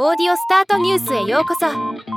オーディオスタートニュースへようこそ。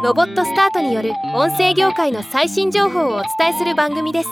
ロボットスタートによる音声業界の最新情報をお伝えする番組です。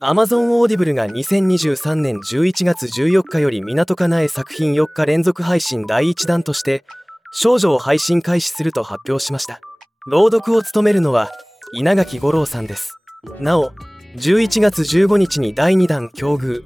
Amazon Audible が2023年11月14日より湊かなえ作品4日連続配信第1弾として少女を配信開始すると発表しました。朗読を務めるのは稲垣吾郎さんです。なお11月15日に第2弾境遇。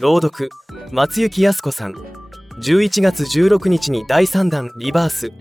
朗読松雪靖子さん。11月16日に第3弾リバース。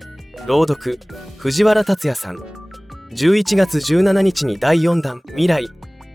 朗読藤原竜也さん。11月17日に第4弾未来。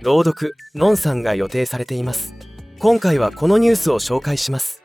朗読のんさんが予定されています。今回はこのニュースを紹介します。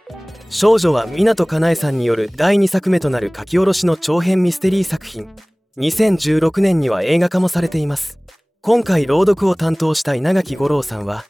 少女は湊かなえさんによる第2作目となる書き下ろしの長編ミステリー作品。2016年には映画化もされています。今回朗読を担当した稲垣吾郎さんは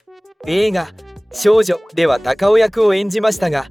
映画「少女」では高尾役を演じましたが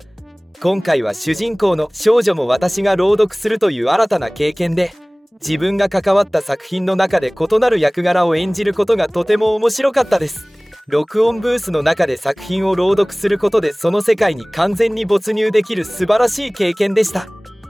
今回は主人公の少女も私が朗読するという新たな経験で自分が関わった作品の中で異なる役柄を演じることがとても面白かったです。録音ブースの中で作品を朗読することでその世界に完全に没入できる素晴らしい経験でした。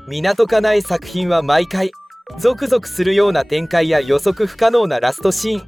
港かなえ作品は毎回ゾクゾクするような展開や予測不可能なラストシーン。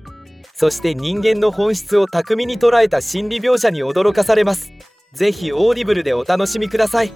そして人間の本質を巧みに捉えた心理描写に驚かされます。ぜひ Audible でお楽しみください。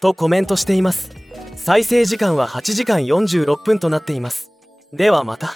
とコメントしています。再生時間は8時間46分となっています。ではまた。